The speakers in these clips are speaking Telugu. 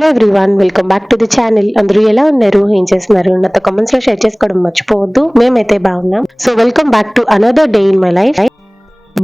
Hello everyone welcome back to the channel. అందరూ ఎలా ఉన్నారు? ఏం చేస్తున్నారు? నాతో కమెంట్స్లో షేర్ చేసుకోవడం మర్చిపోవద్దు. మేమైతే బాగున్నాం. So welcome back to another day in my life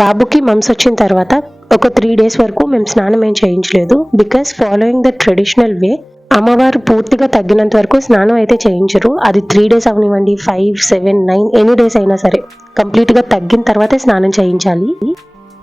బాబుకి మమ్స్ వచ్చిన తర్వాత ఒక త్రీ డేస్ వరకు మేము స్నానం ఏం చేయించలేదు. Because following the traditional way అమ్మవారు పూర్తిగా తగ్గినంత వరకు స్నానం అయితే చేయించరు. అది త్రీ డేస్ అవనివ్వండి five seven nine any days అయినా సరే కంప్లీట్గా తగ్గిన తర్వాతే స్నానం చేయించాలి.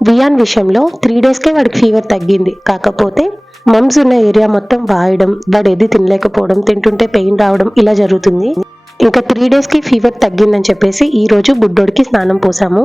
వియాన్ విషయంలో త్రీ డేస్కే వాడికి ఫీవర్ తగ్గింది. కాకపోతే మమ్స్ ఉన్న ఏరియా మొత్తం వాయడం వాడు ఏది తినలేకపోవడం తింటుంటే పెయిన్ రావడం ఇలా జరుగుతుంది. ఇంకా త్రీ డేస్కి ఫీవర్ తగ్గిందని చెప్పేసి ఈ రోజు బుడ్డోడికి స్నానం పోసాము.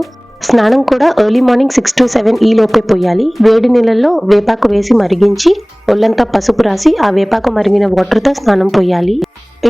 స్నానం కూడా early morning six to seven ఈ లోపే పోయాలి. వేడి నీళ్ళల్లో వేపాకు వేసి మరిగించి ఒళ్ళంతా పసుపు రాసి ఆ వేపాకు మరిగిన వాటర్తో స్నానం పోయాలి.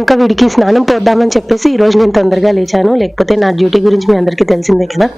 ఇంకా వీడికి స్నానం పోద్దామని చెప్పేసి ఈ రోజు నేను తొందరగా లేచాను. లేకపోతే నా డ్యూటీ గురించి మీ అందరికీ తెలిసిందే కదా.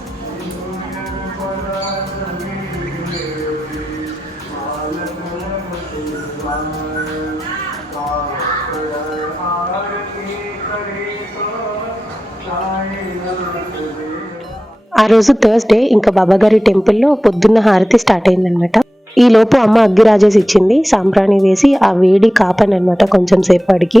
ఆ రోజు థర్స్డే ఇంకా బాబాగారి టెంపుల్లో పొద్దున్న హారతి స్టార్ట్ అయిందనమాట ఈ లోపు అమ్మ అగ్గి రాజేసి ఇచ్చింది సాంబ్రాణి వేసి ఆ వేడి కాపనమాట కొంచెం సేపటికి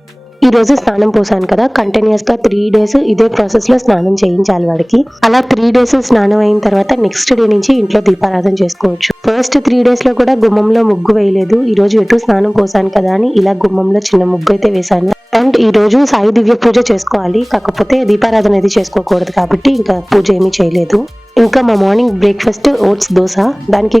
ఈ రోజు స్నానం పోసాను కదా కంటిన్యూస్గా త్రీ డేస్ ఇదే ప్రాసెస్లో స్నానం చేయించాలి వాడికి. అలా త్రీ డేస్ స్నానం అయిన తర్వాత నెక్స్ట్ డే నుంచి ఇంట్లో దీపారాధన చేసుకోవచ్చు. ఫస్ట్ త్రీ డేస్లో కూడా గుమ్మంలో ముగ్గు వేయలేదు. ఈ రోజు ఎటు స్నానం పోసాను కదా అని ఇలా గుమ్మంలో చిన్న ముగ్గు అయితే వేశాను. అండ్ ఈ రోజు సాయి దివ్య పూజ చేసుకోవాలి. కాకపోతే దీపారాధన అది చేసుకోకూడదు కాబట్టి ఇంకా పూజ ఏమీ చేయలేదు. ఇంకా మా మార్నింగ్ బ్రేక్ఫాస్ట్ ఓట్స్ దోశ దానికి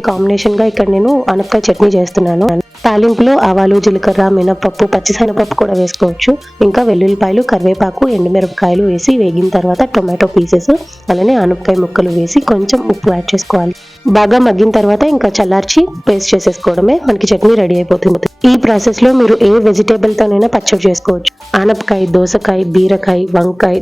కాంబినేషన్గా ఇక్కడ నేను అనపకాయ చట్నీ చేస్తున్నాను. తాలింపులో ఆవాలు జీలకర్ర మినపప్పు పచ్చిశనగపప్పు కూడా వేసుకోవచ్చు. ఇంకా వెల్లుల్లిపాయలు కరివేపాకు ఎండుమిరపకాయలు వేసి వేగిన తర్వాత టొమాటో పీసెస్ అలానే ఆనపకాయ ముక్కలు వేసి కొంచెం ఉప్పు యాడ్ చేసుకోవాలి. బాగా మగ్గిన తర్వాత ఇంకా చల్లార్చి పేస్ట్ చేసేసుకోవడమే. మనకి చట్నీ రెడీ అయిపోతుంది. ఈ ప్రాసెస్లో మీరు ఏ వెజిటేబుల్ తోనైనా పచ్చడి చేసుకోవచ్చు. ఆనపకాయ దోసకాయ బీరకాయ వంకాయ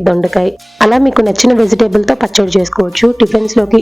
దొండకాయ అలా మీకు నచ్చిన వెజిటేబుల్తో పచ్చడి చేసుకోవచ్చు. టిఫిన్స్లోకి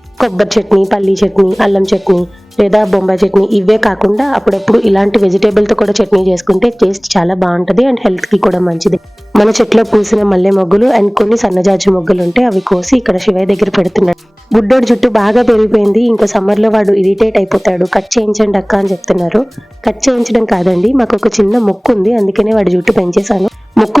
కొబ్బరి చట్నీ పల్లీ చట్నీ అల్లం చట్నీ లేదా బొంబాయి చట్నీ ఇవే కాకుండా అప్పుడప్పుడు ఇలాంటి వెజిటేబుల్తో కూడా చట్నీ చేసుకుంటే టేస్ట్ చాలా బాగుంటది అండ్ హెల్త్కి కూడా మంచిది. మన చెట్లో పూసిన మల్లె మొగ్గులు అండ్ కొన్ని సన్నజాజి మొగ్గులు ఉంటే అవి కోసి ఇక్కడ శివయ్య దగ్గర పెడుతున్నాడు. బుడ్డోడు జుట్టు బాగా పెరిగిపోయింది ఇంకా సమ్మర్లో వాడు ఇరిటేట్ అయిపోతాడు. కట్ చేయించండి అక్క అని చెప్తున్నారు. కట్ చేయించడం కాదండి మాకు ఒక చిన్న మొక్కు ఉంది అందుకనే వాడి జుట్టు పెంచేశాను. మొక్కు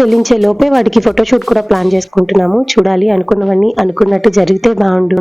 చెల్లించే లోపే వాడికి ఫోటోషూట్ కూడా ప్లాన్ చేసుకుంటున్నాము. చూడాలి అనుకున్నవన్నీ అనుకున్నట్టు జరిగితే బాగుండు.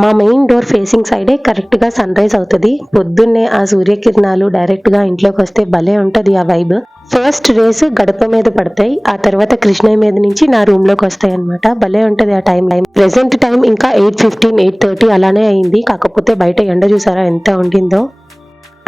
మా మెయిన్ డోర్ ఫేసింగ్ సైడే కరెక్ట్గా సన్ రైజ్ అవుతుంది. పొద్దున్నే ఆ సూర్యకిరణాలు డైరెక్ట్గా ఇంట్లోకి వస్తే భలే ఉంటుంది ఆ వైబ్ ఫస్ట్ రేస్ గడప మీద పడతాయి. ఆ తర్వాత కృష్ణయ్య మీద నుంచి నా రూమ్లోకి వస్తాయి అనమాట భలే ఉంటుంది ఆ టైం లైన్ ప్రెసెంట్ టైం ఇంకా ఎయిట్ ఫిఫ్టీన్ ఎయిట్ థర్టీ అలానే అయింది. కాకపోతే బయట ఎండ చూసారా ఎంత ఉండిందో.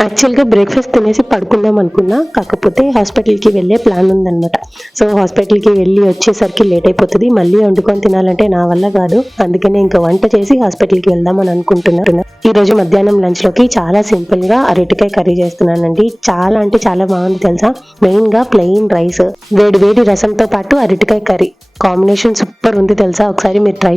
యాక్చువల్గా బ్రేక్ఫాస్ట్ తినేసి పడుకుందాం అనుకున్నా. కాకపోతే హాస్పిటల్కి వెళ్ళే ప్లాన్ ఉందన్నమాట. సో హాస్పిటల్కి వెళ్ళి వచ్చేసరికి లేట్ అయిపోతుంది. మళ్ళీ వండుకొని తినాలంటే నా వల్ల కాదు. అందుకనే ఇంకా వంట చేసి హాస్పిటల్కి వెళ్దామని అనుకుంటున్నాను. ఈ రోజు మధ్యాహ్నం లంచ్లోకి చాలా సింపుల్గా అరటికాయ కర్రీ చేస్తున్నానండి. చాలా అంటే చాలా బాగుంది తెలుసా? మెయిన్గా ప్లెయిన్ రైస్ వేడి వేడి రసంతో పాటు అరటికాయ కర్రీ. కాంబినేషన్ సూపర్ ఉంది తెలుసా? ఒకసారి మీరు ట్రై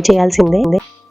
చేయాల్సిందే.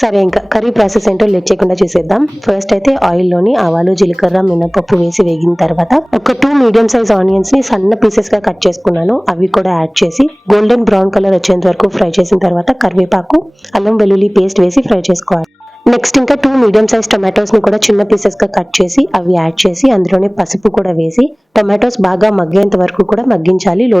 సరే ఇంకా కర్రీ ప్రాసెస్ ఏంటో లేట్ చేయకుండా చేసేద్దాం. ఫస్ట్ అయితే ఆయిల్లోని ఆవాలు జీలకర్ర మినపప్పు వేసి వేగిన తర్వాత ఒక టూ మీడియం సైజ్ ఆనియన్స్ని సన్న పీసెస్గా కట్ చేసుకున్నాను. అవి కూడా యాడ్ చేసి గోల్డెన్ బ్రౌన్ కలర్ వచ్చేంత వరకు ఫ్రై చేసిన తర్వాత కరివేపాకు అల్లం వెల్లుల్లి పేస్ట్ వేసి ఫ్రై చేసుకోవాలి. నెక్స్ట్ ఇంకా టూ మీడియం సైజ్ టొమాటోస్ని కూడా చిన్న పీసెస్గా కట్ చేసి అవి యాడ్ చేసి అందులోనే పసుపు కూడా వేసి టొమాటోస్ బాగా మగ్గేంత వరకు కూడా మగ్గించాలి లో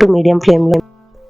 టు మీడియం ఫ్లేమ్లో.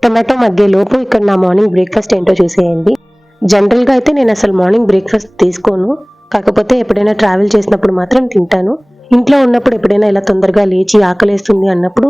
టొమాటో మగ్గే లోపు ఇక్కడ నా మార్నింగ్ బ్రేక్ఫాస్ట్ ఏంటో చూసేయండి. జనరల్గా అయితే నేను అసలు మార్నింగ్ బ్రేక్ఫాస్ట్ తీసుకోను. కాకపోతే ఎప్పుడైనా ట్రావెల్ చేసినప్పుడు మాత్రం తింటాను. ఇంట్లో ఉన్నప్పుడు ఎప్పుడైనా ఇలా తొందరగా లేచి ఆకలేస్తుంది అన్నప్పుడు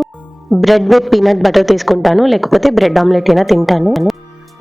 బ్రెడ్ విత్ పీనట్ బటర్ తీసుకుంటాను. లేకపోతే బ్రెడ్ ఆమ్లెట్ అయినా తింటాను.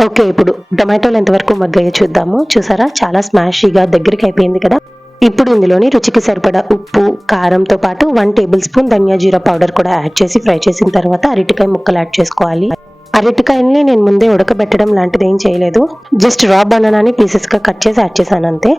ఓకే ఇప్పుడు టొమాటోలు ఎంతవరకు మగ్గాయో చూద్దాము. చూసారా? చాలా స్మాషీగా దగ్గరికి అయిపోయింది కదా. ఇప్పుడు ఇందులోని రుచికి సరిపడా ఉప్పు కారంతో పాటు వన్ టేబుల్ స్పూన్ ధనియా జీరా పౌడర్ కూడా యాడ్ చేసి ఫ్రై చేసిన తర్వాత అరటికాయ ముక్కలు యాడ్ చేసుకోవాలి. అరటికాయల్ని నేను ముందే ఉడకబెట్టడం లాంటిది ఏం చేయలేదు. జస్ట్ రా బనానాని పీసెస్గా కట్ చేసి యాడ్ చేశాను అంతే.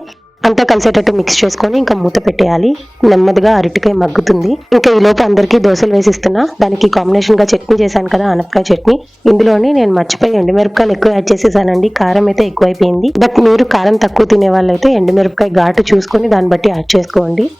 అంతా కలిసేటట్టు మిక్స్ చేసుకొని ఇంకా మూత పెట్టేయాలి. నెమ్మదిగా అరటికాయ మగ్గుతుంది. ఇంకా ఈ లోపు అందరికీ దోశలు వేసిస్తున్నా. దానికి కాంబినేషన్గా చట్నీ చేశాను కదా అనపకాయ చట్నీ. ఇందులోనే నేను మర్చిపోయి ఎండుమిరపకాయలు ఎక్కువ యాడ్ చేసేసానండి. కారం అయితే ఎక్కువైపోయింది. బట్ మీరు కారం తక్కువ తినే వాళ్ళైతే ఎండుమిరపకాయ ఘాటు చూసుకొని దాన్ని బట్టి యాడ్ చేసుకోండి.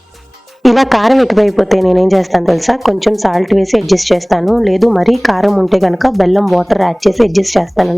ఇలా కారం ఎక్కువైపోతే నేనేం చేస్తాను తెలుసా? కొంచెం సాల్ట్ వేసి అడ్జస్ట్ చేస్తాను. లేదు మరీ కారం ఉంటే కనుక బెల్లం వాటర్ యాడ్ చేసి అడ్జస్ట్ చేస్తాను.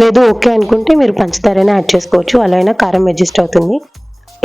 లేదు ఓకే అనుకుంటే మీరు పంచదారైనా యాడ్ చేసుకోవచ్చు. అలా అయినా కారం అడ్జస్ట్ అవుతుంది.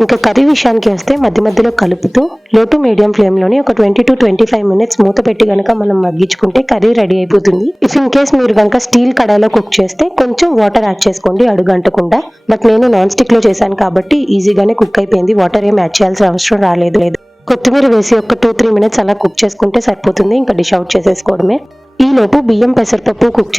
ఇంకా కర్రీ విషయానికి వస్తే మధ్య మధ్యలో కలుపుతూ లో టు మీడియం ఫ్లేమ్లోని ఒక twenty to twenty five minutes మూత పెట్టి కనుక మనం మగ్గించుకుంటే కర్రీ రెడీ అయిపోతుంది. ఇఫ్ ఇన్ కేస్ మీరు కనుక స్టీల్ కడాయిలో కుక్ చేస్తే కొంచెం వాటర్ యాడ్ చేసుకోండి అడుగంటకుండా. బట్ నేను నాన్ స్టిక్లో చేశాను కాబట్టి ఈజీగానే కుక్ అయిపోయింది. వాటర్ ఏం యాడ్ చేయాల్సిన అవసరం రాలేదు. లేదు కొత్తిమీర వేసి ఒక టూ త్రీ మినిట్స్ అలా కుక్ చేసుకుంటే సరిపోతుంది. ఇంకా డిష్ అవుట్ చేసేసుకోవడమే. ఈ లోపు బియ్యం పెసరపప్పు కుక్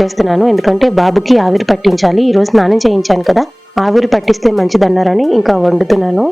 చేస్తున్నాను. ఎందుకంటే బాబుకి ఆవిరి పట్టించాలి. ఈరోజు స్నానం చేయించాను కదా. ఆవిరి పట్టిస్తే మంచిదన్నారని ఇంకా వండుతున్నాను.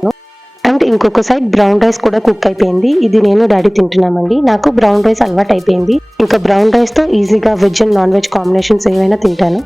అండ్ ఇంకొక సైడ్ బ్రౌన్ రైస్ కూడా కుక్ అయిపోయింది. ఇది నేను డాడీ తింటున్నామండి. నాకు బ్రౌన్ రైస్ అలవాటు అయిపోయింది. ఇంకా బ్రౌన్ రైస్తో ఈజీగా veg and non veg combinations ఏమైనా తింటాను.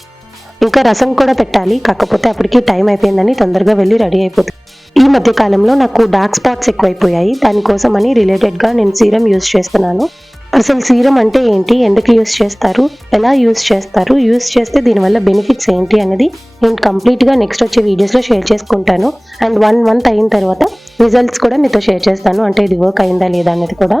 ఇంకా రసం కూడా పెట్టాలి. కాకపోతే అప్పటికి టైం అయిపోయిందని తొందరగా వెళ్ళి రెడీ అయిపోతుంది ఈ మధ్య కాలంలో నాకు డార్క్ స్పాట్స్ ఎక్కువైపోయాయి. దానికోసం అని రిలేటెడ్గా నేను సీరం యూస్ చేస్తున్నాను. అసలు సీరం అంటే ఏంటి? ఎందుకు యూస్ చేస్తారు? ఎలా యూస్ చేస్తారు? యూస్ చేస్తే దీనివల్ల బెనిఫిట్స్ ఏంటి అనేది నేను కంప్లీట్గా నెక్స్ట్ వచ్చే వీడియోస్లో షేర్ చేసుకుంటాను. అండ్ వన్ మంత్ అయిన తర్వాత రిజల్ట్స్ కూడా మీతో షేర్ చేస్తాను. అంటే ఇది వర్క్ అయిందా లేదా అనేది కూడా.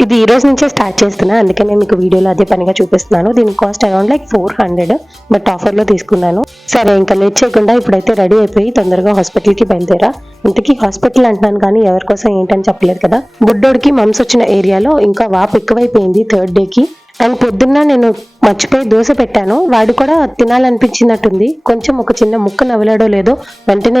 ఇది ఈ రోజు నుంచే స్టార్ట్ చేస్తున్నా. నేను మీకు వీడియోలో అదే పనిగా చూపిస్తున్నాను. దీని cost around like four hundred but ఆఫర్లో తీసుకున్నాను. సరే ఇంకా లేట్ చేయకుండా ఇప్పుడైతే రెడీ అయిపోయి తొందరగా హాస్పిటల్కి బయలుదేరా. ఇంతకీ హాస్పిటల్ అంటున్నాను కానీ ఎవరి కోసం ఏంటని చెప్పలేదు కదా. బుడ్డోడికి మమ్స్ వచ్చిన ఏరియాలో ఇంకా వాపు ఎక్కువైపోయింది థర్డ్ డేకి అండ్ పొద్దున్న నేను మర్చిపోయి దోశ పెట్టాను. వాడు కూడా తినాలనిపించినట్టుంది. కొంచెం ఒక చిన్న ముక్క నవ్వలాడో లేదో వెంటనే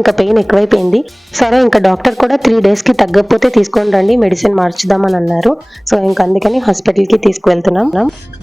ఇంకా పెయిన్ ఎక్కువైపోయింది. సరే ఇంకా డాక్టర్ కూడా త్రీ డేస్కి తగ్గకపోతే తీసుకొని రండి మెడిసిన్ మార్చుదామని అన్నారు. సో ఇంకా అందుకని హాస్పిటల్కి తీసుకువెళ్తున్నాం.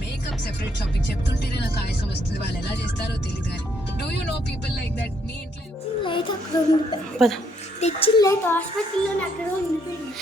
మేకప్ సెపరేట్ షాపింగ్ చెప్తుంటేనే నాకు ఆయాసం వస్తుంది. వాళ్ళు ఎలా చేస్తారో తెలియదు కానీ. Do you know people like that మీ ఇంట్లో లైట్ అక్కడ ఉంది. తెచ్చిన లైట్ హాస్పిటల్లో అక్కడ ఉండిపోయింది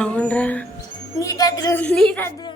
అవునరా. నీ దగ్గర నీ దగ్గర.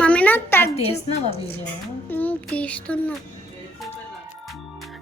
మమ్మీ నాకు తగ్గి. తీస్తున్నా.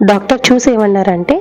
డాక్టర్ చూసి ఏమన్నారంటే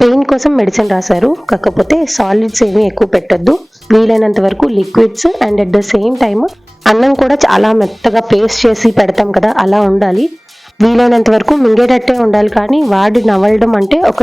పెయిన్ కోసం మెడిసిన్ రాశారు కాకపోతే సాలిడ్స్ ఏమీ ఎక్కువ పెట్టద్దు వీలైనంత వరకు liquids and at the same time అన్నం కూడా చాలా మెత్తగా పేస్ట్ చేసి పెడతాం కదా అలా ఉండాలి. వీలైనంత వరకు మింగేటట్టే ఉండాలి కానీ వాడి నవలడం అంటే ఒక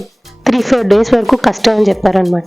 త్రీ ఫోర్ డేస్ వరకు కష్టం అని చెప్పారనమాట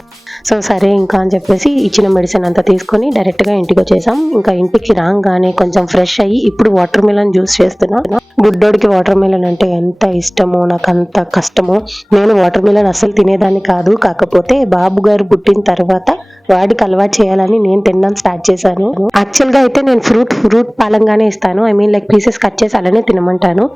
సో సరే ఇంకా అని చెప్పేసి ఇచ్చిన మెడిసిన్ అంతా తీసుకొని డైరెక్ట్గా ఇంటికి వచ్చేసాం. ఇంకా ఇంటికి రాగానే కొంచెం ఫ్రెష్ అయ్యి ఇప్పుడు వాటర్ మిలన్ జ్యూస్ చేస్తున్నా. గుడ్డోడికి వాటర్ మిలన్ అంటే ఎంత ఇష్టమో నాకు అంత కష్టమో. నేను వాటర్ మిలన్ అస్సలు తినేదాన్ని కాదు. కాకపోతే బాబు గారు పుట్టిన తర్వాత వాడికి అలవాటు చేయాలని నేను తినడం స్టార్ట్ చేశాను. యాక్చువల్గా అయితే నేను ఫ్రూట్ ఫ్రూట్ పాలంగానే ఇస్తాను. I mean like pieces cut చేసి అలానే తినమంటాను.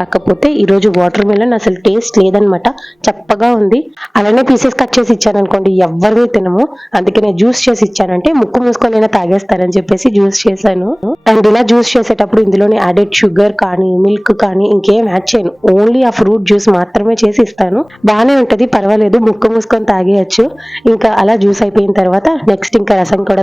కాకపోతే ఈరోజు వాటర్ మిలన్ అసలు టేస్ట్ లేదనమాట చప్పగా ఉంది. అలానే పీసెస్ కట్ చేసి ఇచ్చాను అనుకోండి ఎవరిని తినము. అందుకే నేను జ్యూస్ చేసి ఇచ్చానంటే ముక్కు మూసుకొని తాగేస్తారని చెప్పేసి జ్యూస్ చేశాను. అండ్ ఇలా జ్యూస్ చేసేటప్పుడు ఇందులోనే యాడెడ్ షుగర్ కానీ మిల్క్ కానీ ఇంకేం యాడ్ చేయను. ఓన్లీ ఆ ఫ్రూట్ జ్యూస్ మాత్రమే చేసి ఇస్తాను. బాగానే ఉంటది పర్వాలేదు ముక్కు మూసుకొని తాగేయచ్చు. ఇంకా అలా జ్యూస్ అయిపోయిన తర్వాత నెక్స్ట్ ఇంకా రసం కూడా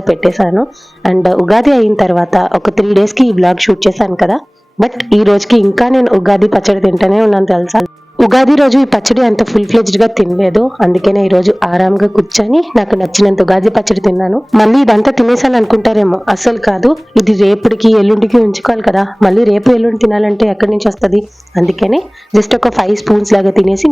పెట్టేశాను. అండ్ ఉగాది అయిన తర్వాత ఒక త్రీ డేస్కి ఈ బ్లాగ్ షూట్ చేశాను కదా. బట్ ఈ రోజుకి ఇంకా నేను ఉగాది పచ్చడి తింటూనే ఉన్నాను తెలుసా? ఉగాది రోజు ఈ పచ్చడి అంత ఫుల్ ఫ్లెజ్డ్గా తినలేదు. అందుకనే ఈ రోజు ఆరాంగా కూర్చొని నాకు నచ్చినంత ఉగాది పచ్చడి తిన్నాను. మళ్ళీ ఇదంతా తినేసాను అనుకుంటారేమో అసలు కాదు. ఇది రేపుడికి ఎల్లుండికి ఉంచుకోవాలి కదా. మళ్ళీ రేపు ఎల్లుండి తినాలంటే ఎక్కడి నుంచి వస్తుంది? అందుకనే జస్ట్ ఒక ఫైవ్ స్పూన్స్ లాగా తినేసి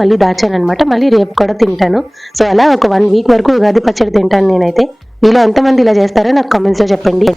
మళ్ళీ దాచాను అనమాట మళ్ళీ రేపు కూడా తింటాను. సో అలా ఒక వన్ వీక్ వరకు ఉగాది పచ్చడి తింటాను నేనైతే. మీలో ఎంతమంది ఇలా చేస్తారో నాకు కామెంట్స్లో చెప్పండి.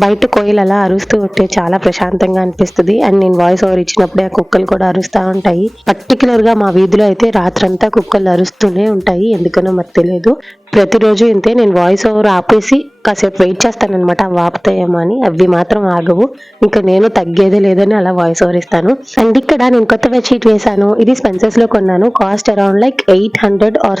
బయట కోయిలు అలా అరుస్తూ ఉంటే చాలా ప్రశాంతంగా అనిపిస్తుంది. అండ్ నేను వాయిస్ ఓవర్ ఇచ్చినప్పుడే ఆ కుక్కలు కూడా అరుస్తూ ఉంటాయి. పర్టికులర్గా మా వీధిలో అయితే రాత్రంతా కుక్కలు అరుస్తూనే ఉంటాయి. ఎందుకనో మరి తెలియదు ప్రతిరోజు ఇంతే నేను వాయిస్ ఓవర్ ఆపేసి కాసేపు వెయిట్ చేస్తానన్నమాట. అవి ఆపుతాయేమో అని. అవి మాత్రం ఆగవు. ఇంకా నేను తగ్గేదే లేదని అలా వాయిస్ ఓవర్ ఇస్తాను. అండ్ ఇక్కడ నేను కొత్త బెడ్షీట్ వేశాను. ఇది స్పెన్సెస్లో కొన్నాను. Cost around like eight hundred or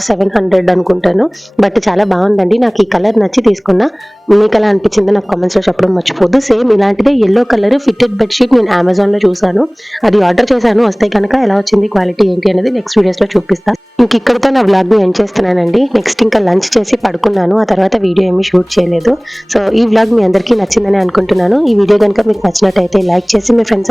seven hundred అనుకుంటాను. బట్ చాలా బాగుందండి. నాకు ఈ కలర్ నచ్చి తీసుకున్నా. మీకు ఎలా అనిపించిందో నాకు కామెంట్స్లో చెప్పడం మర్చిపోద్దు. సేమ్ ఇలాంటిదే ఎల్లో కలర్ ఫిట్టెడ్ బెడ్షీట్ నేను అమెజాన్లో చూసాను అది ఆర్డర్ చేశాను. వస్తే కనుక ఎలా వచ్చింది క్వాలిటీ ఏంటి అనేది నెక్స్ట్ వీడియోస్లో చూపిస్తాను ఇంక ఇక్కడతో నా వ్లాగ్ని ఎండ్ చేస్తున్నానండి. నెక్స్ట్ ఇంకా లంచ్ చేసి పడుకున్నాను. ఆ తర్వాత వీడియో ఏమీ షూట్ చేయలేదు. సో ఈ వ్లాగ్ మీ అందరికీ నచ్చిందని అనుకుంటున్నాను. ఈ వీడియో కనుక మీకు నచ్చినట్టయితే లైక్ చేసి మీ ఫ్రెండ్స్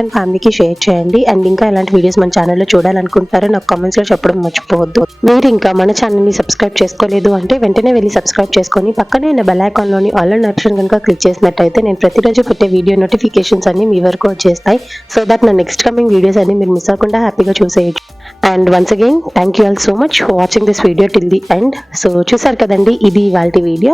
అండ్ ఫ్యామిలీకి షేర్ చేయండి. అండ్ ఇంకా ఇలాంటి వీడియోస్ మన ఛానల్లో చూడాలనుకుంటారో నాకు కామెంట్స్లో చెప్పడం మర్చిపోవద్దు. మీరు ఇంకా మన ఛానల్ని సబ్స్క్రైబ్ చేసుకోలేదు అంటే వెంటనే వెళ్ళి సబ్స్క్రైబ్ చేసుకొని పక్కనే ఉన్న బెల్లోని ఆల్ అండ్ ఆప్షన్ కనుక క్లిక్ చేసినట్టయితే నేను ప్రతిరోజు పెట్టే వీడియో నోటిఫికేషన్స్ అన్ని మీ వరకు వచ్చేస్తాయి. సో దట్ నా నెక్స్ట్ కమింగ్ వీడియోస్ అన్ని మీరు మిస్ అవ్వకుండా హ్యాపీగా చూసేయచ్చు and once again thank you all so much for watching this video till the end so చూసారు కదండి ఇది వాళ్ళ వీడియో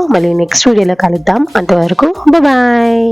మళ్ళీ నెక్స్ట్ వీడియోలో కలుద్దాం. అంతవరకు బాయ్